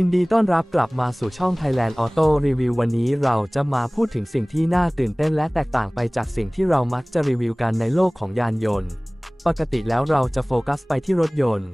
ยินดีต้อนรับกลับมาสู่ช่อง Thailand Auto Review วันนี้เราจะมาพูดถึงสิ่งที่น่าตื่นเต้นและแตกต่างไปจากสิ่งที่เรามักจะรีวิวกันในโลกของยานยนต์ ปกติแล้วเราจะโฟกัสไปที่รถยนต์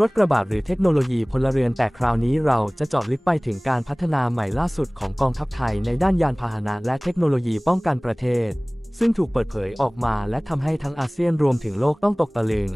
รถกระบะหรือเทคโนโลยีพลเรือนแต่คราวนี้เราจะเจาะลึกไปถึงการพัฒนาใหม่ล่าสุดของกองทัพไทยในด้านยานพาหนะและเทคโนโลยีป้องกันประเทศ ซึ่งถูกเปิดเผยออกมาและทำให้ทั้งอาเซียนรวมถึงโลกต้องตกตะลึง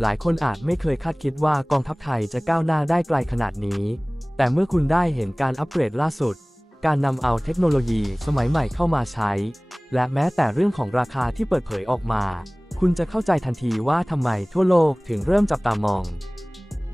หลายคนอาจไม่เคยคาดคิดว่ากองทัพไทยจะก้าวหน้าได้ไกลขนาดนี้ แต่เมื่อคุณได้เห็นการอัปเกรดล่าสุด การนำเอาเทคโนโลยีสมัยใหม่เข้ามาใช้ และแม้แต่เรื่องของราคาที่เปิดเผยออกมา คุณจะเข้าใจทันทีว่าทำไมทั่วโลกถึงเริ่มจับตามอง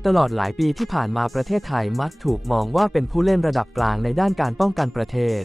ตลอดหลายปีที่ผ่านมาประเทศไทยมักถูกมองว่าเป็นผู้เล่นระดับกลางในด้านการป้องกันประเทศ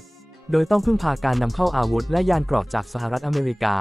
โดยต้องพึ่งพาการนำเข้าอาวุธและยานเกราะจากสหรัฐอเมริกา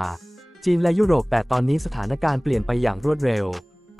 จีนและยุโรปแต่ตอนนี้สถานการณ์เปลี่ยนไปอย่างรวดเร็ว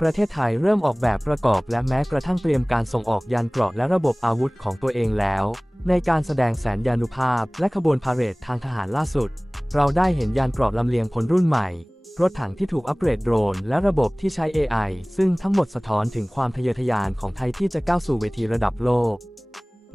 ประเทศไทยเริ่มออกแบบประกอบและแม้กระทั่งเตรียมการส่งออกยานเกราะและระบบอาวุธของตัวเองแล้ว ในการแสดงแสนยานุภาพและขบวนพาเหรดทางทหารล่าสุด เราได้เห็นยานเกราะลำเลียงพลรุ่นใหม่ รถถังที่ถูกอัปเกรดโดรน และระบบที่ใช้ AI ซึ่งทั้งหมดสะท้อนถึงความทะเยอทะยานของไทยที่จะก้าวสู่เวทีระดับโลก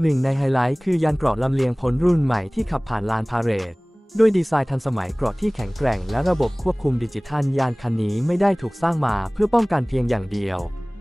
หนึ่งในไฮไลท์คือยานเกราะลำเลียงพลรุ่นใหม่ที่ขับผ่านลานพาเหรด ด้วยดีไซน์ทันสมัยเกราะที่แข็งแกร่งและระบบควบคุมดิจิทัลยานคันนี้ไม่ได้ถูกสร้างมาเพื่อป้องกันเพียงอย่างเดียว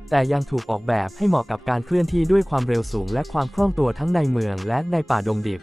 แต่ยังถูกออกแบบให้เหมาะกับการเคลื่อนที่ด้วยความเร็วสูงและความคล่องตัวทั้งในเมืองและในป่าดงดิบ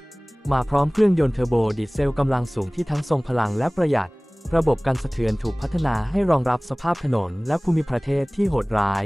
มาพร้อมเครื่องยนต์เทอร์โบดีเซลกำลังสูงที่ทั้งทรงพลังและประหยัด ระบบกันสะเทือนถูกพัฒนาให้รองรับสภาพถนนและภูมิประเทศที่โหดร้าย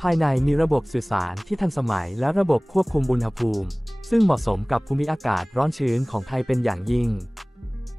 ภายในมีระบบสื่อสารที่ทันสมัยและระบบควบคุมอุณหภูมิ ซึ่งเหมาะสมกับภูมิอากาศร้อนชื้นของไทยเป็นอย่างยิ่ง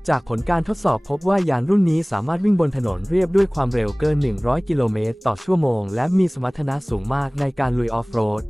จากผลการทดสอบพบว่ายานรุ่นนี้สามารถวิ่งบนถนนเรียบด้วยความเร็วเกิน 100 กิโลเมตรต่อชั่วโมง และมีสมรรถนะสูงมากในการลุยออฟโรด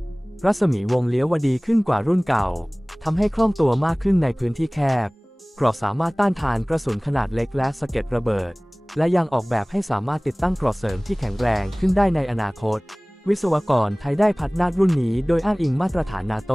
รัศมีวงเลี้ยววดีขึ้นกว่ารุ่นเก่า ทำให้คล่องตัวมากขึ้นในพื้นที่แคบกรอบสามารถต้านทานกระสุนขนาดเล็กและสะเก็ดระเบิด และยังออกแบบให้สามารถติดตั้งกรอบเสริมที่แข็งแรงขึ้นได้ในอนาคต วิศวกรไทยได้พัฒนารุ่นนี้โดยอ้างอิงมาตรฐานนาโต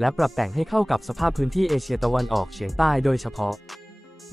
และปรับแต่งให้เข้ากับสภาพพื้นที่เอเชียตะวันออกเฉียงใต้โดยเฉพาะ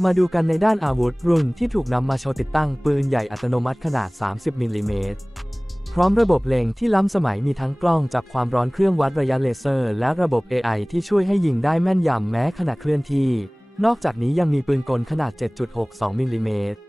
มาดูกันในด้านอาวุธรุ่นที่ถูกนำมาโชว์ติดตั้งปืนใหญ่อัตโนมัติขนาด 30มิลลิเมตรพร้อมระบบเล็งที่ล้ำสมัยมีทั้งกล้องจับความร้อนเครื่องวัดระยะเลเซอร์ และระบบ AI ที่ช่วยให้ยิงได้แม่นยำแม้ขณะเคลื่อนที่ นอกจากนี้ยังมีปืนกลขนาด 7.62มิลลิเมตร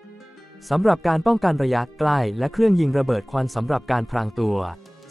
สำหรับการป้องกันระยะใกล้และเครื่องยิงระเบิดควันสำหรับการพรางตัว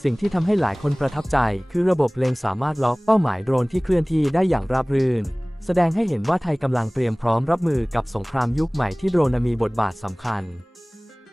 สิ่งที่ทำให้หลายคนประทับใจ คือระบบเล็งสามารถล็อกเป้าหมายโดรนที่เคลื่อนที่ได้อย่างราบรื่น แสดงให้เห็นว่าไทยกำลังเตรียมพร้อมรับมือกับสงครามยุคใหม่ที่โดรนมีบทบาทสำคัญ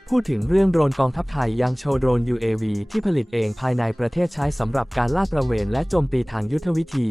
พูดถึงเรื่องโดรนกองทัพไทยยังโชว์โดรน UAV ที่ผลิตเองภายในประเทศใช้สำหรับการลาดตระเวนและโจมตีทางยุทธวิธี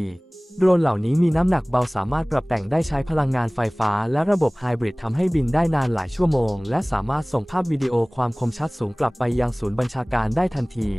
โดรนเหล่านี้มีน้ำหนักเบาสามารถปรับแต่งได้ใช้พลังงานไฟฟ้า และระบบไฮบริดทำให้บินได้นานหลายชั่วโมง และสามารถส่งภาพวิดีโอความคมชัดสูงกลับไปยังศูนย์บัญชาการได้ทันที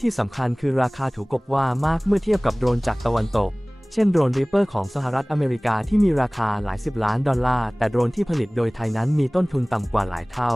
ที่สำคัญคือราคาถูกกบว่ามากเมื่อเทียบกับโดรนจากตะวันตก เช่นโดรนริปเปอร์ของสหรัฐอเมริกาที่มีราคาหลายสิบล้านดอลลาร์ แต่โดรนที่ผลิตโดยไทยนั้นมีต้นทุนต่ำกว่าหลายเท่า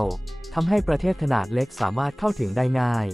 ทำให้ประเทศขนาดเล็กสามารถเข้าถึงได้ง่าย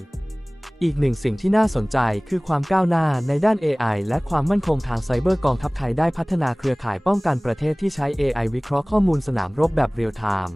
อีกหนึ่งสิ่งที่น่าสนใจคือความก้าวหน้าในด้าน AI และความมั่นคงทางไซเบอร์กองทัพไทยได้พัฒนาเครือข่ายป้องกันประเทศที่ใช้ AI วิเคราะห์ข้อมูลสนามรบแบบเรียลไทม์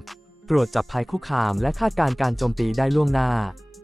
ตรวจจับภัยคุกคามและคาดการณ์การโจมตีได้ล่วงหน้า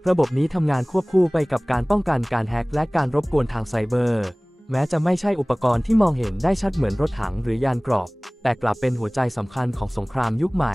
ระบบนี้ทำงานควบคู่ไปกับการป้องกันการแฮ็กและการรบกวนทางไซเบอร์ แม้จะไม่ใช่อุปกรณ์ที่มองเห็นได้ชัดเหมือนรถถังหรือยานเกราะแต่กลับเป็นหัวใจสำคัญของสงครามยุคใหม่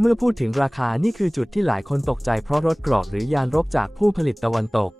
เมื่อพูดถึงราคานี่คือจุดที่หลายคนตกใจเพราะรถเกราะหรือยานรบจากผู้ผลิตตะวันตก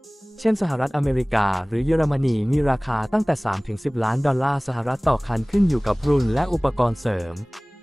เช่นสหรัฐอเมริกา หรือเยอรมนีมีราคาตั้งแต่ 3-10 ล้านดอลลาร์สหรัฐต่อคันขึ้นอยู่กับรุ่นและอุปกรณ์เสริม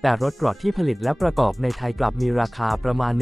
แต่รถเกราะที่ผลิตและประกอบในไทยกลับมีราคาประมาณ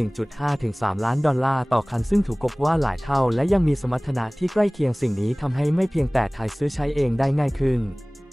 1.5-3ล้านดอลลาร์ต่อคันซึ่งถูกกบว่าหลายเท่า และยังมีสมรรถนะที่ใกล้เคียงสิ่งนี้ทำให้ไม่เพียงแต่ไทยซื้อใช้เองได้ง่ายขึ้น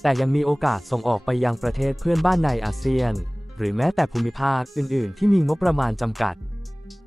แต่ยังมีโอกาสส่งออกไปยังประเทศเพื่อนบ้านในอาเซียน หรือแม้แต่ภูมิภาคอื่น ๆ ที่มีงบประมาณจำกัด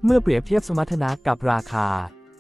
เมื่อเปรียบเทียบสมรรถนะกับราคา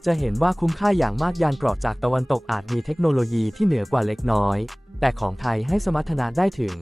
จะเห็นว่าคุ้มค่าอย่างมากยานเกราะจากตะวันตกอาจมีเทคโนโลยีที่เหนือกว่าเล็กน้อย แต่ของไทยให้สมรรถนะได้ถึง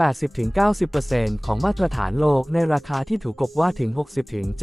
80-90%ของมาตรฐานโลกในราคาที่ถูกกบว่าถึง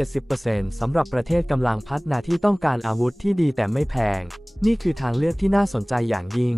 60-70%สำหรับประเทศกำลังพัฒนาที่ต้องการอาวุธที่ดีแต่ไม่แพง นี่คือทางเลือกที่น่าสนใจอย่างยิ่ง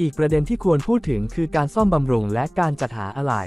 อีกประเด็นที่ควรพูดถึงคือการซ่อมบำรุงและการจัดหาอะไหล่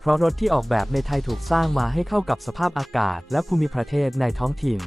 เพราะรถที่ออกแบบในไทยถูกสร้างมาให้เข้ากับสภาพอากาศ และภูมิประเทศในท้องถิ่น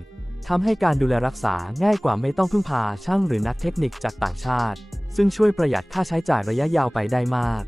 ทำให้การดูแลรักษาง่ายกว่าไม่ต้องพึ่งพาช่างหรือนักเทคนิคจากต่างชาติ ซึ่งช่วยประหยัดค่าใช้จ่ายระยะยาวไปได้มาก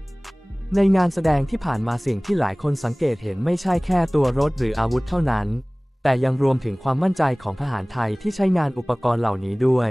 ในงานแสดงที่ผ่านมาสิ่งที่หลายคนสังเกตเห็นไม่ใช่แค่ตัวรถหรืออาวุธเท่านั้น แต่ยังรวมถึงความมั่นใจของทหารไทยที่ใช้งานอุปกรณ์เหล่านี้ด้วย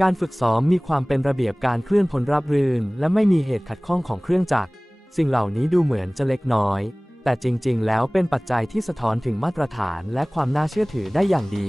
การฝึกซ้อมมีความเป็นระเบียบการเคลื่อนพลราบรื่น และไม่มีเหตุขัดข้องของเครื่องจักร สิ่งเหล่านี้ดูเหมือนจะเล็กน้อย แต่จริงๆ แล้วเป็นปัจจัยที่สะท้อนถึงมาตรฐานและความน่าเชื่อถือได้อย่างดี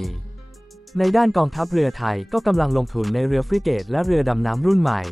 ในด้านกองทัพเรือไทยก็กำลังลงทุนในเรือฟริเกตและเรือดำน้ำรุ่นใหม่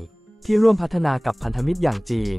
ที่ร่วมพัฒนากับพันธมิตรอย่างจีน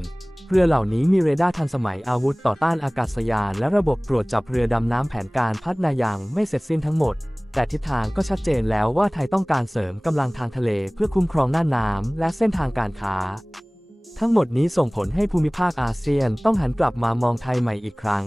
เรือเหล่านี้มีเรดาร์ทันสมัยอาวุธต่อต้านอากาศยาน และระบบตรวจจับเรือดำน้ำแผนการพัฒนายังไม่เสร็จสิ้นทั้งหมด แต่ทิศทางก็ชัดเจนแล้วว่าไทยต้องการเสริมกำลังทางทะเลเพื่อคุ้มครองน่านน้ำและเส้นทางการค้า ทั้งหมดนี้ส่งผลให้ภูมิภาคอาเซียนต้องหันกลับมามองไทยใหม่อีกครั้ง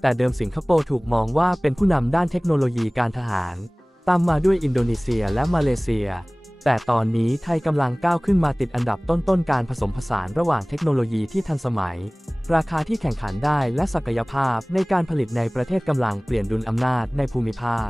แต่เดิมสิงคโปร์ถูกมองว่าเป็นผู้นำด้านเทคโนโลยีการทหาร ตามมาด้วยอินโดนีเซียและมาเลเซีย แต่ตอนนี้ไทยกำลังก้าวขึ้นมาติดอันดับต้นๆการผสมผสานระหว่างเทคโนโลยีที่ทันสมัย ราคาที่แข่งขันได้และศักยภาพในการผลิตในประเทศกำลังเปลี่ยนดุลอำนาจในภูมิภาค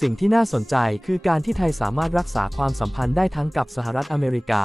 สิ่งที่น่าสนใจคือการที่ไทยสามารถรักษาความสัมพันธ์ได้ทั้งกับสหรัฐอเมริกา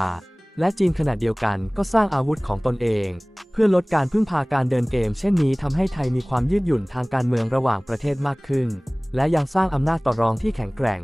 และจีนขณะเดียวกันก็สร้างอาวุธของตนเอง เพื่อลดการพึ่งพาการเดินเกม เช่นนี้ทำให้ไทยมีความยืดหยุ่นทางการเมืองระหว่างประเทศมากขึ้น และยังสร้างอำนาจต่อรองที่แข็งแกร่ง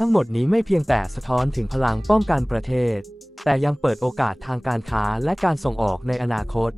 ทั้งหมดนี้ไม่เพียงแต่สะท้อนถึงพลังป้องกันประเทศ แต่ยังเปิดโอกาสทางการค้าและการส่งออกในอนาคต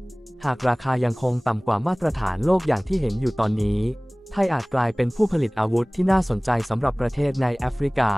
หากราคายังคงต่ำกว่ามาตรฐานโลกอย่างที่เห็นอยู่ตอนนี้ ไทยอาจกลายเป็นผู้ผลิตอาวุธที่น่าสนใจสำหรับประเทศในแอฟริกา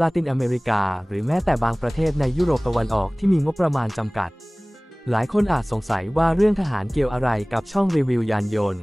ลาตินอเมริกา หรือแม้แต่บางประเทศในยุโรปตะวันออกที่มีงบประมาณจำกัด หลายคนอาจสงสัยว่าเรื่องทหารเกี่ยวอะไรกับช่องรีวิวยานยนต์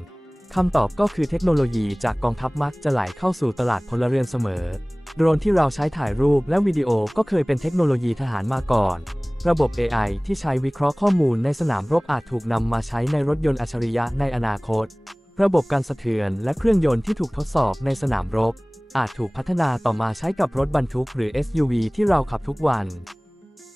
คำตอบก็คือเทคโนโลยีจากกองทัพมักจะไหลเข้าสู่ตลาดพลเรือนเสมอ โดรนที่เราใช้ถ่ายรูปและวิดีโอก็เคยเป็นเทคโนโลยีทหารมาก่อน ระบบ AI ที่ใช้วิเคราะห์ข้อมูลในสนามรบอาจถูกนำมาใช้ในรถยนต์อัจฉริยะในอนาคต ระบบการสะเทือนและเครื่องยนต์ที่ถูกทดสอบในสนามรบ อาจถูกพัฒนาต่อมาใช้กับรถบรรทุกหรือ SUV ที่เราขับทุกวัน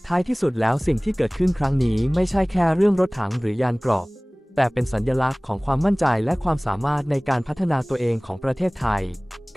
ท้ายที่สุดแล้วสิ่งที่เกิดขึ้นครั้งนี้ไม่ใช่แค่เรื่องรถถังหรือยานเกราะ แต่เป็นสัญญลักษณ์ของความมั่นใจและความสามารถในการพัฒนาตัวเองของประเทศไทย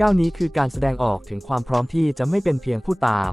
ก้าวนี้คือการแสดงออกถึงความพร้อมที่จะไม่เป็นเพียงผู้ตาม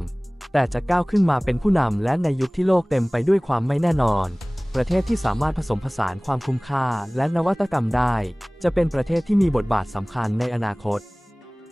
แต่จะก้าวขึ้นมาเป็นผู้นำและในยุคที่โลกเต็มไปด้วยความไม่แน่นอน ประเทศที่สามารถผสมผสานความคุ้มค่าและนวัตกรรมได้ จะเป็นประเทศที่มีบทบาทสำคัญในอนาคต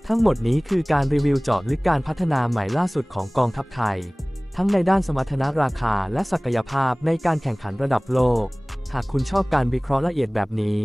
ทั้งหมดนี้คือการรีวิวเจาะลึกการพัฒนาใหม่ล่าสุดของกองทัพไทย ทั้งในด้านสมรรถนะราคาและศักยภาพในการแข่งขันระดับโลก หากคุณชอบการวิเคราะห์ละเอียดแบบนี้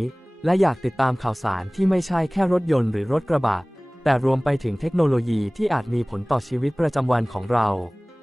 และอยากติดตามข่าวสารที่ไม่ใช่แค่รถยนต์หรือรถกระบะ แต่รวมไปถึงเทคโนโลยีที่อาจมีผลต่อชีวิตประจำวันของเรา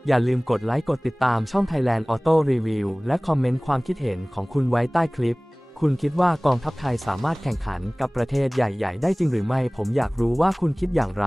อย่าลืมกดไลค์กดติดตามช่อง Thailand Auto Review และคอมเมนต์ความคิดเห็นของคุณไว้ใต้คลิป คุณคิดว่ากองทัพไทยสามารถแข่งขันกับประเทศใหญ่ ๆ ได้จริงหรือไม่ ผมอยากรู้ว่าคุณคิดอย่างไร